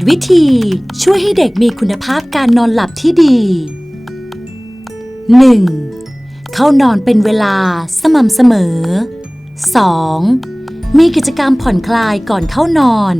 8 วิธี ช่วยให้เด็กมีคุณภาพการนอนหลับที่ดี 1. เข้านอนเป็นเวลาสม่ำเสมอ 2. มีกิจกรรมผ่อนคลายก่อนเข้านอน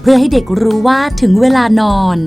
เพื่อให้เด็กรู้ว่าถึงเวลานอน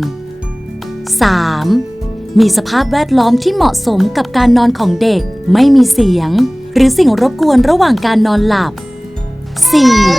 3. มีสภาพแวดล้อมที่เหมาะสมกับการนอนของเด็กไม่มีเสียง หรือสิ่งรบกวนระหว่างการนอนหลับ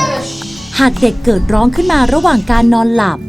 4. หากเด็กเกิดร้องขึ้นมาระหว่างการนอนหลับ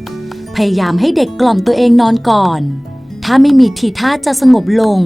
พยายามให้เด็กกล่อมตัวเองนอนก่อน ถ้าไม่มีทีท่าจะสงบลง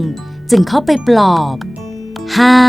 จึงเข้าไปปลอบ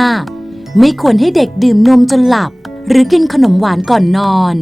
5. ไม่ควรให้เด็กดื่มนมจนหลับ หรือกินขนมหวานก่อนนอน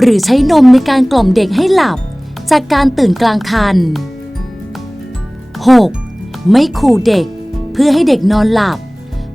หรือใช้นมในการกล่อมเด็กให้หลับ จากการตื่นกลางคัน 6. ไม่ขู่เด็กเพื่อให้เด็กนอนหลับ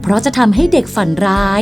เพราะจะทำให้เด็กฝันร้าย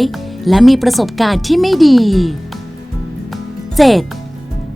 และมีประสบการณ์ที่ไม่ดี 7.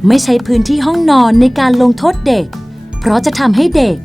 ไม่ใช้พื้นที่ห้องนอนในการลงโทษเด็ก เพราะจะทำให้เด็ก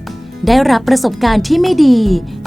ได้รับประสบการณ์ที่ไม่ดี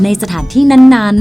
ในสถานที่นั้น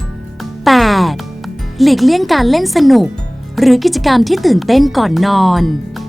ๆ 8. หลีกเลี่ยงการเล่นสนุก หรือกิจกรรมที่ตื่นเต้นก่อนนอน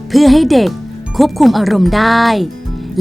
เพื่อให้เด็กควบคุมอารมณ์ได้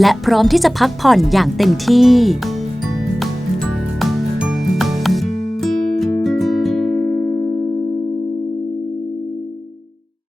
และพร้อมที่จะพักผ่อนอย่างเต็มที่